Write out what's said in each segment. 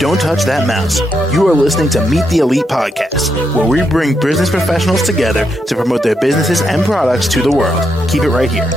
Don't touch that mouse. You are listening to Meet the Elite Podcast, where we bring business professionals together to promote their businesses and products to the world. Keep it right here.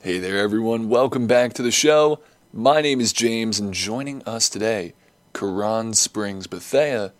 Hey there, everyone. Welcome back to the show. My name is James, and joining us today, Karon Springs Bethea,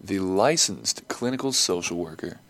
the licensed clinical social worker.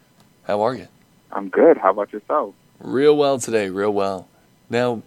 How are you? I'm good. How about yourself? Real well today, real well. Now,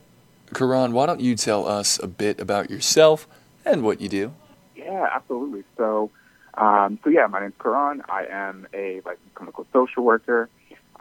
Karon, why don't you tell us a bit about yourself and what you do? Yeah, absolutely. So, um, so yeah, my name's Karon. I am a licensed clinical social worker.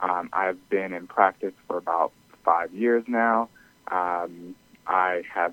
Um, I've been in practice for about five years now. Um, I have,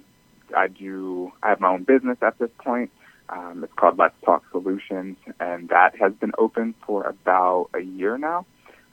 I do, I have my own business at this point. Um, it's called Let's Talk Solutions, and that has been open for about a year now.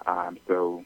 Um, so,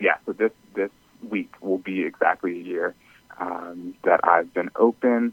yeah, so this this week will be exactly a year um, that I've been open.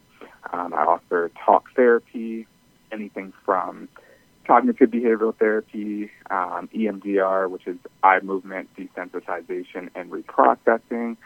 Um, I offer talk therapy, anything from cognitive behavioral therapy, um, EMDR, which is eye movement desensitization and reprocessing.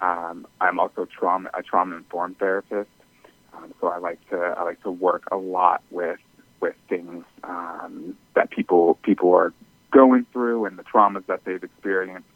Um, I'm also trauma a trauma informed therapist, um, so I like to I like to work a lot with with things um, that people people are going through and the traumas that they've experienced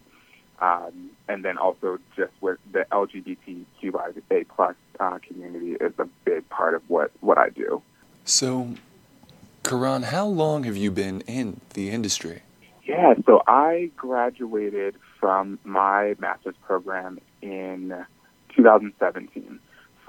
um, and then also just with the LGBTQIA plus uh, community is a big part of what, what I do. So, Karon, how long have you been in the industry? Yeah, so I graduated from my master's program in 2017.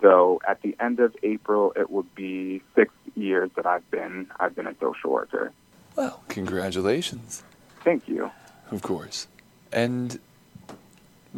So at the end of April, it would be six years that I've been I've been a social worker. Well, congratulations. Thank you. Of course. And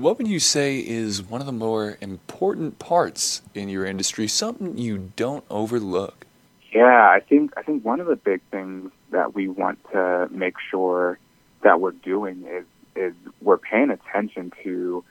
what would you say is one of the more important parts in your industry, something you don't overlook? Yeah, I think I think one of the big things that we want to make sure that we're doing is is we're paying attention to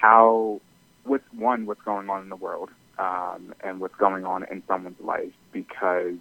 how what's one what's going on in the world um, and what's going on in someone's life because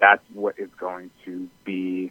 that's what is going to be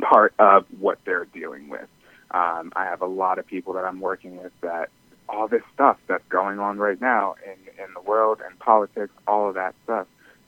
part of what they're dealing with. Um, I have a lot of people that I'm working with that all this stuff that's going on right now in, in the world and politics, all of that stuff,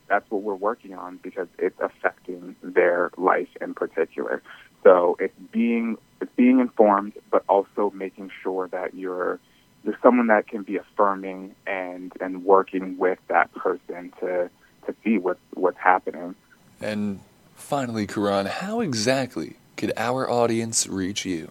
that's what we're working on because it's affecting their life in particular. So it's being it's being informed, but also making sure that you're you're someone that can be affirming and and working with that person to to see what's what's happening. And finally, Karon, how exactly could our audience reach you?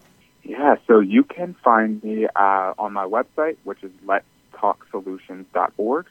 Yeah, so you can find me uh, on my website, which is letstalksolutions.org.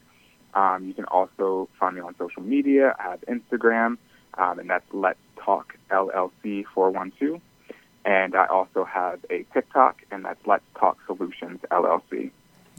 Um, you can also find me on social media. I have Instagram, um, and that's Let's Talk LLC 412. And I also have a TikTok, and that's Let's Talk Solutions LLC.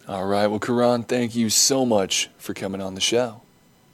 All right. Well, Karon, thank you so much for coming on the show.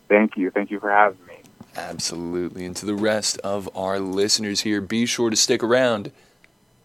Thank you. Thank you for having me. Absolutely. And to the rest of our listeners here, be sure to stick around.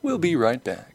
We'll be right back.